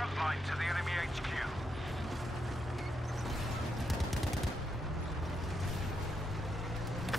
to the enemy HQ.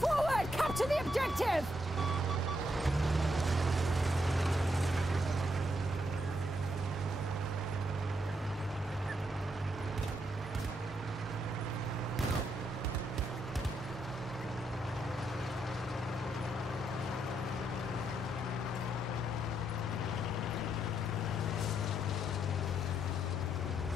Forward! Capture the objective!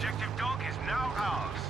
Objective dog is now ours.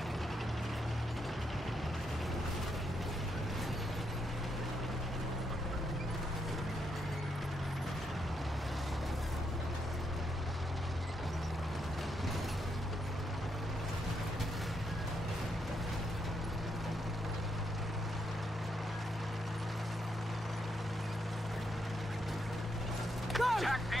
Go! Attack the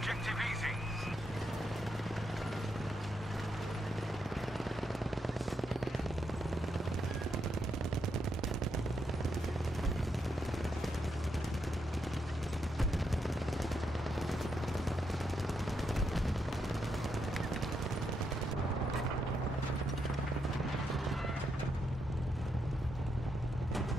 Objective easy.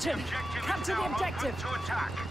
Is Capture the objective!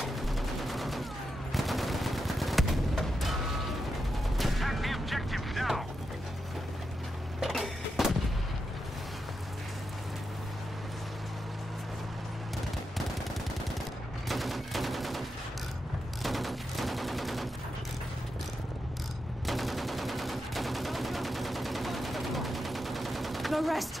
rest.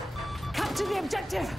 Capture the objective!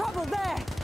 trouble there!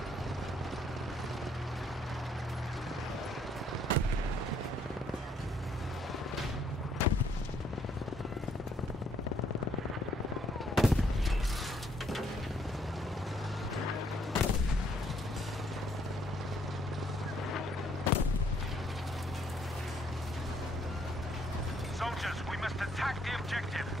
the objective.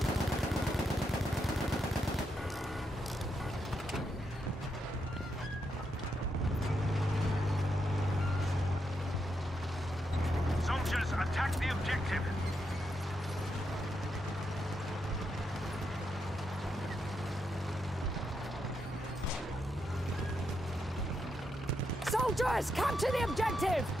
Soldiers, capture the objective!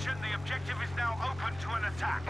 Attention, the objective is now open to an attack.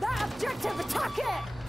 That objective, attack it!